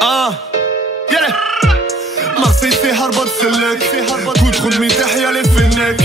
Ah, يلا Marseille c'est Harbat Select Coup trop de تحيا les Fenech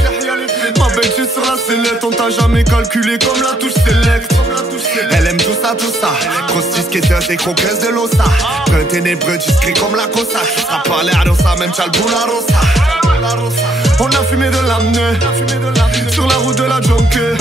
Ma belle tu seras select On t'a jamais calculé comme la touche select Elle aime tout ça, tout ça Grosse skater et croqueuse de l'ossa Brun ténébreux, discret comme la cosa Tu seras pas l'air ça, même t'as le la rosa on a fumé de l'amne Sur la route de la junkie.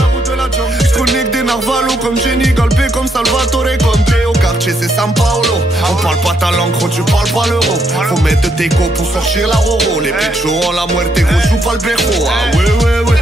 J'connecte des narvalos comme Jenny Galpé comme Salvatore Conte. Au quartier c'est San Paolo. On parle pas ta langue tu parles pas l'euro. Faut mettre de déco pour sortir la roro. Les bichos ont la muerte gros joue pas le Ah ouais ouais ouais.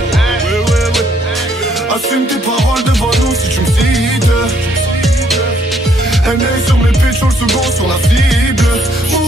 Assume tes paroles devant nous si tu me cites. Un sur mes le second sur la cible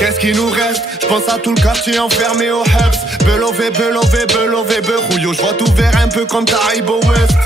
qu'est-ce qui nous reste? Je pense à tout le quartier enfermé au Heps Belové, belové, belové, berouillot Je vois tout vert un peu comme Taribo West.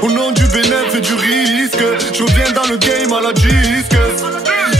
Au nom du bénéfice et du risque Je reviens dans le game à la disque.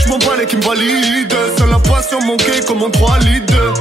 Je m'en bats qui me valide Seule la passion manquée comme en 3 litres.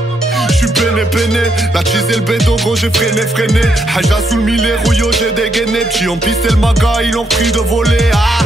Je suis peiné, peiné, la cheese et le bédo, gros j'ai freiné, freiné. Haja sous le mille rouillot, j'ai dégainé. Petit on pissé le maga, ils l'ont pris de voler. Ah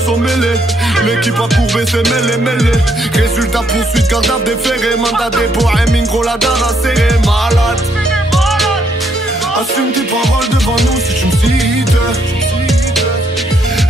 s'en sont mêlés. L'équipe a courbé, c'est mêlé, mêlé. Résultat, poursuite, garde à déféré. Mandat pour un mingro, la dara serré, malade. Assume tes paroles devant nous si tu me cites.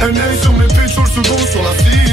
Un œil sur mes péchos, le second sur la cible.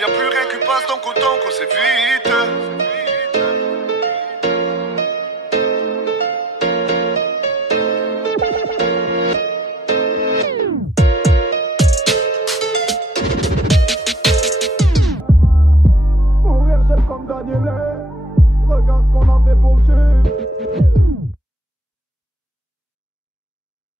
Y'a plus rien qui passe donc autant qu'on s'évite.